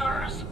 officers!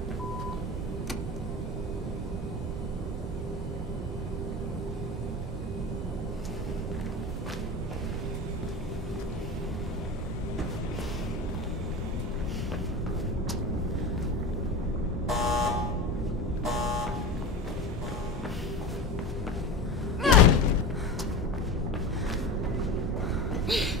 Yeah.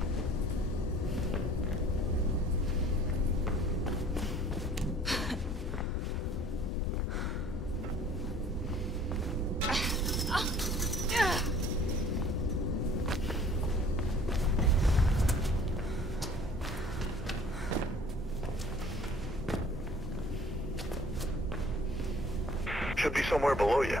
should be somewhere below you.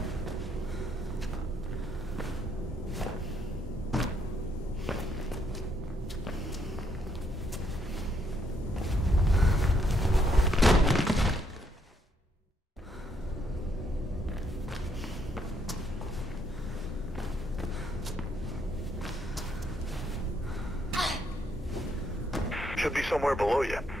somewhere below you.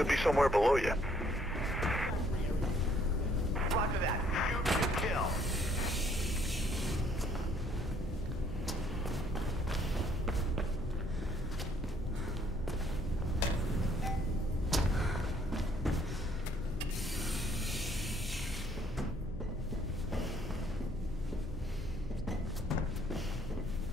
should be somewhere below you.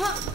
他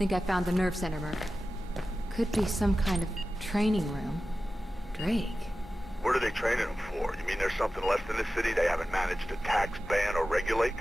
Think I found the nerve center, Merc. Could be some kind of training room. Drake. What are they training them for? You mean there's something left in this city they haven't managed to tax, ban, or regulate?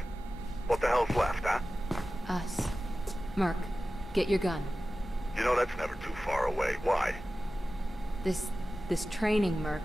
What the hell's left, huh? Us. Merc, get your gun. You know that's never too far away. Why? This... this training, Merc.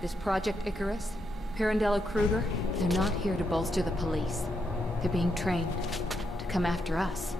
This Project Icarus, Pirandello Kruger, they're not here to bolster the police. They're being trained to come after us.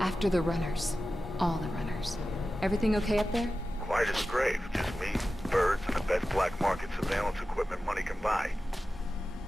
After the runners. All the runners. Everything okay up there? Quiet as a grave. Just me, birds, and the best black market surveillance equipment money can buy.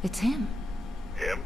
It's him. Him?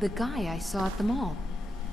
The guy I saw at the mall.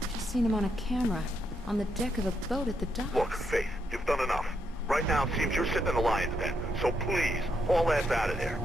Just seen him on a camera, on the deck of a boat at the docks. Look, Faith, you've done enough. Right now it seems you're sitting in a lion's den. So please, haul ass out of there.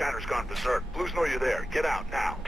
Chatter's gone berserk. Blues know you're there. Get out now.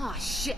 Aw, shit!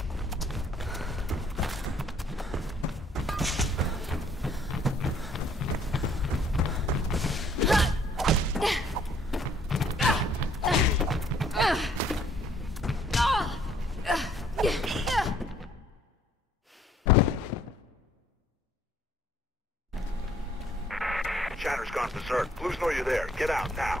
Chatter's gone berserk. Blues know you're there. Get out now.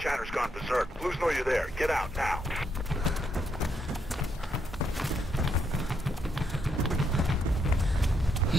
Chatter's gone berserk. Blues know you're there. Get out now.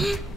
Mm-hmm.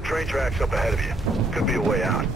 train tracks up ahead of you. Could be a way out.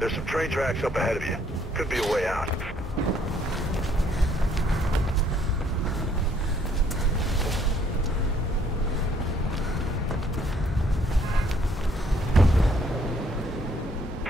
There's some train tracks up ahead of you. Could be a way out.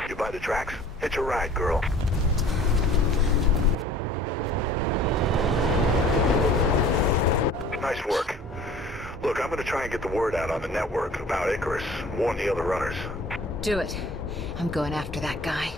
You buy the tracks? Hitch a ride, girl. Nice work. Look, I'm gonna try and get the word out on the network about Icarus. Warn the other runners. Do it. I'm going after that guy.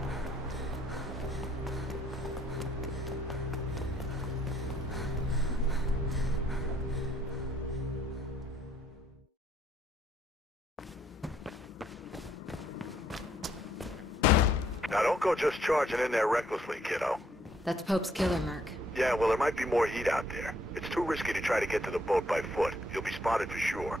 Now don't go just charging in there recklessly, kiddo. That's Pope's killer, Merc. Yeah, well, there might be more heat out there. It's too risky to try to get to the boat by foot. You'll be spotted for sure.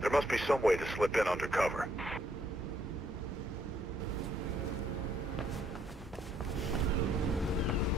There must be some way to slip in undercover.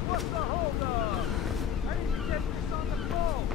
What's the holdup? I need to get this on the phone.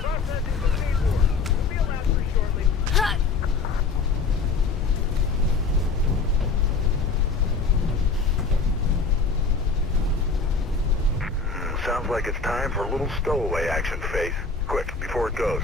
Processing the paperwork. We'll be allowed through shortly. Hmm, Like it's time for a little stowaway action, Faith. Quick, before it goes.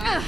Ugh.